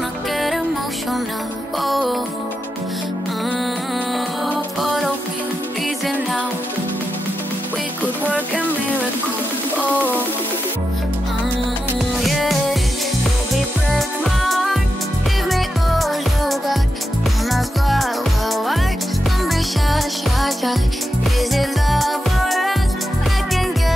wanna get emotional. Oh.